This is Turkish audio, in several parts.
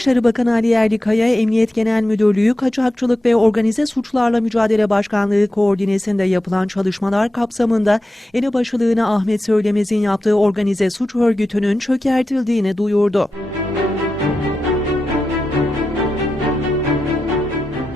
İçişleri Bakanı Ali Yerlikaya, Emniyet Genel Müdürlüğü Kaçakçılık ve Organize Suçlarla Mücadele Başkanlığı koordinesinde yapılan çalışmalar kapsamında elebaşılığını Ahmet Söylemez'in yaptığı organize suç örgütünün çökertildiğini duyurdu.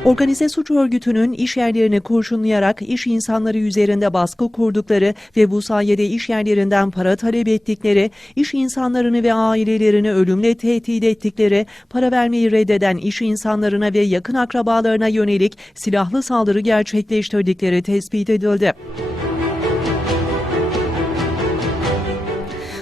Organize suç örgütünün iş yerlerini kurşunlayarak iş insanları üzerinde baskı kurdukları ve bu sayede iş yerlerinden para talep ettikleri, iş insanlarını ve ailelerini ölümle tehdit ettikleri, para vermeyi reddeden iş insanlarına ve yakın akrabalarına yönelik silahlı saldırı gerçekleştirdikleri tespit edildi.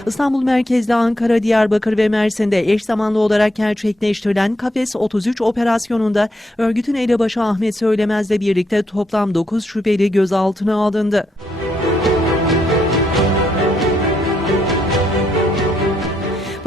İstanbul merkezli Ankara, Diyarbakır ve Mersin'de eş zamanlı olarak gerçekleştirilen Kafes 33 operasyonunda örgütün elebaşı Ahmet Söylemez'le birlikte toplam 9 şüpheli gözaltına alındı.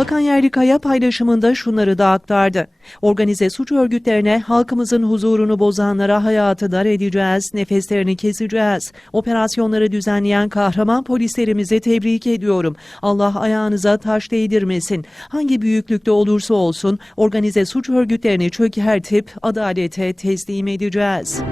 Bakan Yerlikaya paylaşımında şunları da aktardı. Organize suç örgütlerine halkımızın huzurunu bozanlara hayatı dar edeceğiz, nefeslerini keseceğiz. Operasyonları düzenleyen kahraman polislerimizi tebrik ediyorum. Allah ayağınıza taş değdirmesin. Hangi büyüklükte olursa olsun organize suç örgütlerini çökertip adalete teslim edeceğiz.